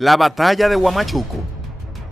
La batalla de Huamachuco,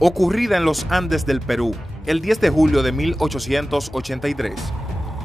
ocurrida en los Andes del Perú el 10 de julio de 1883,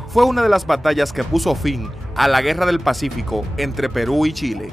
fue una de las batallas que puso fin a la Guerra del Pacífico entre Perú y Chile.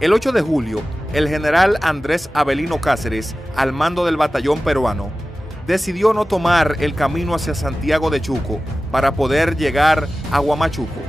El 8 de julio, el general Andrés Avelino Cáceres, al mando del batallón peruano, decidió no tomar el camino hacia Santiago de Chuco para poder llegar a Huamachuco.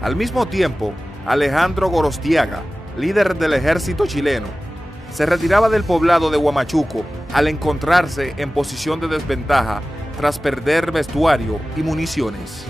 Al mismo tiempo, Alejandro Gorostiaga, líder del ejército chileno, se retiraba del poblado de Huamachuco al encontrarse en posición de desventaja tras perder vestuario y municiones.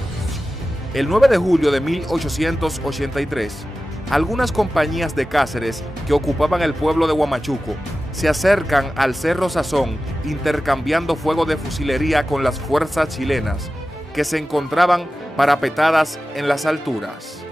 El 9 de julio de 1883, algunas compañías de Cáceres que ocupaban el pueblo de Huamachuco se acercan al Cerro Sazón intercambiando fuego de fusilería con las fuerzas chilenas que se encontraban parapetadas en las alturas.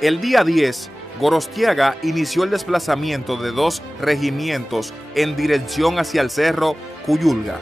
El día 10, Gorostiaga inició el desplazamiento de dos regimientos en dirección hacia el cerro Cuyulga.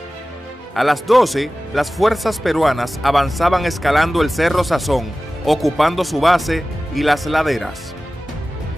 A las 12, las fuerzas peruanas avanzaban escalando el cerro Sazón, ocupando su base y las laderas.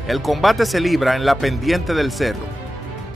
El combate se libra en la pendiente del cerro.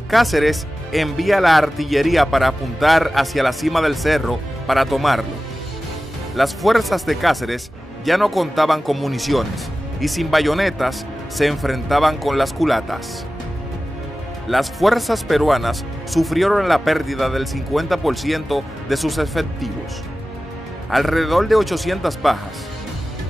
Cáceres envía la artillería para apuntar hacia la cima del cerro para tomarlo. Las fuerzas de Cáceres ya no contaban con municiones y sin bayonetas se enfrentaban con las culatas. Las fuerzas peruanas sufrieron la pérdida del 50% de sus efectivos, alrededor de 800 bajas.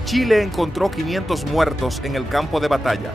Chile encontró 500 muertos en el campo de batalla.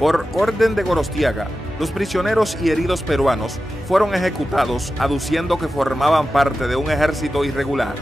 Por orden de Gorostiaga, los prisioneros y heridos peruanos fueron ejecutados aduciendo que formaban parte de un ejército irregular.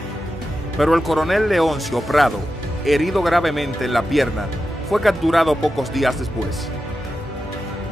Pero el coronel Leoncio Prado, herido gravemente en la pierna, fue capturado pocos días después.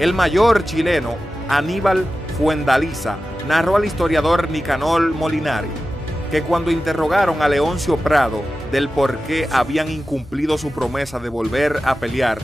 El mayor chileno, Aníbal Fuendaliza, narró al historiador Nicanor Molinari que cuando interrogaron a Leoncio Prado del por qué habían incumplido su promesa de volver a pelear,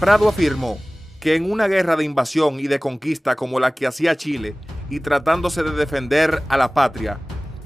Prado afirmó que en una guerra de invasión y de conquista como la que hacía Chile y tratándose de defender a la patria,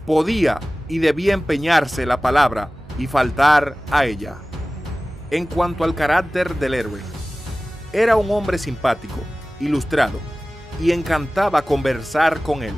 podía y debía empeñarse la palabra y faltar a ella. En cuanto al carácter del héroe, era un hombre simpático, ilustrado, y encantaba conversar con él.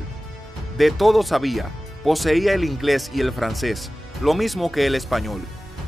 De todo sabía, poseía el inglés y el francés, lo mismo que el español,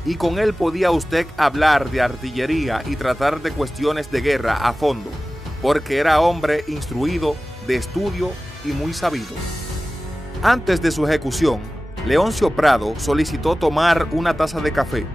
y con él podía usted hablar de artillería y tratar de cuestiones de guerra a fondo, porque era hombre instruido, de estudio y muy sabido. Antes de su ejecución, Leoncio Prado solicitó tomar una taza de café.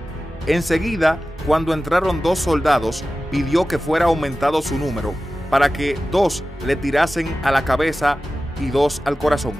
Enseguida cuando entraron dos soldados, pidió que fuera aumentado su número para que dos le tirasen a la cabeza y dos al corazón.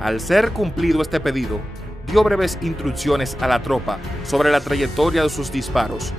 Al ser cumplido este pedido, dio breves instrucciones a la tropa sobre la trayectoria de sus disparos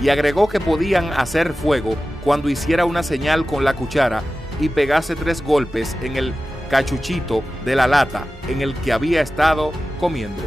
y agregó que podían hacer fuego cuando hiciera una señal con la cuchara y pegase tres golpes en el cachuchito de la lata en el que había estado comiendo.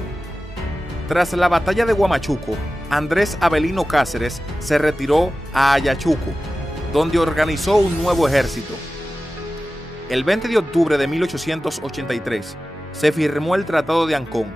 Tras la batalla de Guamachuco, Andrés Avelino Cáceres se retiró a Ayachuco, donde organizó un nuevo ejército. El 20 de octubre de 1883 se firmó el Tratado de Ancón,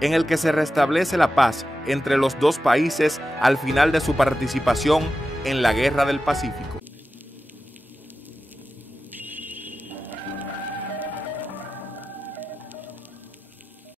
en el que se restablece la paz entre los dos países al final de su participación en la Guerra del Pacífico.